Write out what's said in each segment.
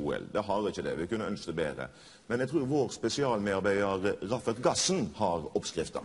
OL. Det har ikke det. Vi kunne ønske bedre. Men jeg tror vår spesialmedarbeider Raffet Gassen har oppskrifta.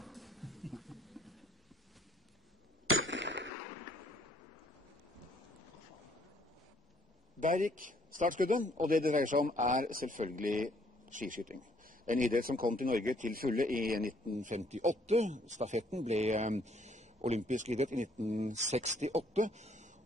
Der gikk startskuddet, og det det dreier seg om, er selvfølgelig skiskyting. En idrett som kom til Norge til fulle i 1958. Stafetten ble um, olympisk idrett i 1968.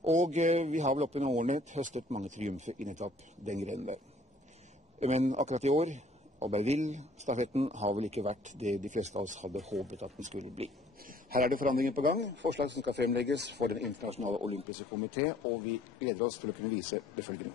Og uh, vi har vel opp gjennom årene høstet mange triumfer i nettopp den grenen der. Men akkurat i år, Albertville-stafetten har vel ikke vært det de fleste av oss hadde håpet at den skulle bli. Her er det forandringer på gang, forslag som skal fremlegges for Den internasjonale olympiske komité, og vi gleder oss til å kunne vise det følgende.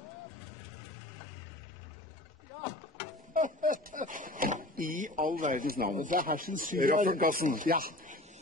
I all verdens navn. Det er hersens. Raffelgassen. Ja.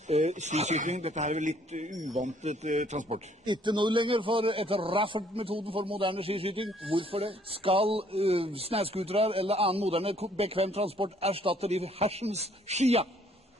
Eh, skiskyting, dette her er litt uvant uvantet eh, transport. Ikke noe lenger for etter Raffert-metoden for moderne skiskyting. Hvorfor det? Skal uh, snøscootere eller annen moderne bekvem transport erstatte de hersens skia?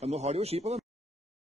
Men nå har de jo ski på dem.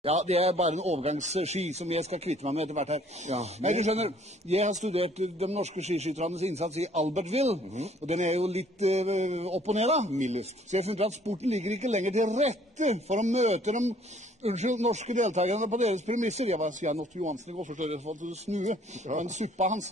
Ja, det er bare en overgangsski som jeg skal kvitte meg med etter hvert her. Ja, men... du skjønner, Jeg har studert de norske skiskytternes innsats i Albertville, og den er jo litt uh, opp og ned, da. Mildest. Så jeg har funnet at sporten ligger ikke lenger til rette for å møte de unnskyld, norske deltakerne på deres premisser. Jeg var Sian Otto Johansen i går, forstår jeg, for å snue. Den suppa hans.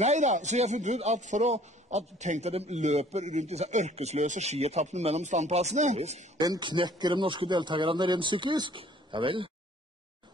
Nei da, så jeg har funnet ut at for å at Tenk deg de løper rundt disse ørkesløse skietappene mellom standplassene. Den knekker de norske deltakerne rent syklisk. Ja vel.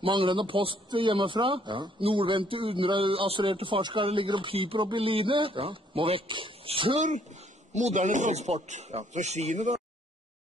Manglende post hjemmefra. Ja. Nordvendte, underassurerte fartskarer ligger og piper opp i line. Ja. Må vekk. Før moderne transport. Ja. Så skiene, da?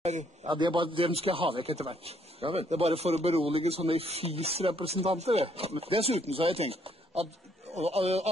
Ja, det er bare, Dem skal jeg ha vekk etter hvert. Ja. Det er bare for å berolige sånne FIS-representanter. Dessuten så har jeg tenkt at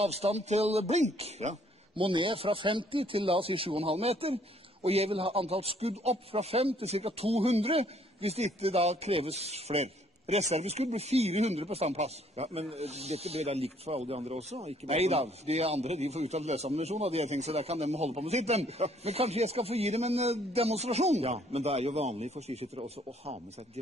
avstand til blink Ja. må ned fra 50 til la oss si 7,5 meter. Og jeg vil ha antall skudd opp fra 5 til ca. 200 hvis det ikke da kreves flere. Reserveskudd blir 400 på standplass. Ja, Men eh, dette blir da likt for alle de andre også? Ikke bare Nei da, de andre de får utdelt løsammunisjon, og de har tenkt seg der kan de holde på med sitt. dem. Men kanskje jeg skal få gi dem en demonstrasjon? Ja, men det er jo vanlig for skiskyttere også å ha med seg et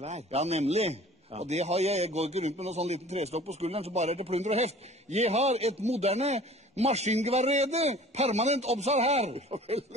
gevær. Ja, nemlig. Og det har jeg. Jeg går ikke rundt med noen sånn liten trestokk på skulderen som bare er til plunder og heft. Jeg har et moderne maskingeværrede permanent oppsal her.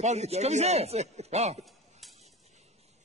Bare, skal vi se? Ja.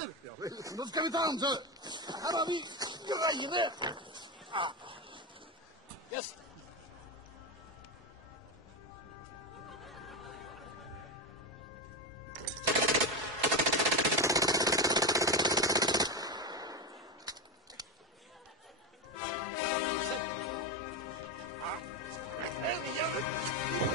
Nå skal vi ta den, så. Her har vi greiene. Ja. Yes. Den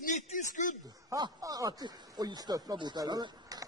90 skudd. Artig. Oi, støtt meg bort her.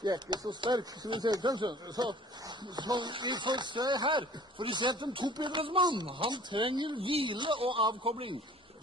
Jeg er ikke så sterk som det ser ut som. Så, så vi får se her. For du ser at en toppidrettsmann, han trenger hvile og avkobling.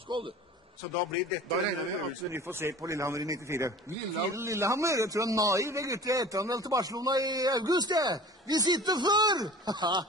Skål, du. Så da blir dette Da regner vi med at vi får se på Lillehammer i 94. Lillehammer, Lillehammer. Jeg tror jeg er naiv jeg gutt. Jeg er etter han til Barcelona i august, jeg. Vi sitter før!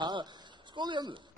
Skål igjen, du.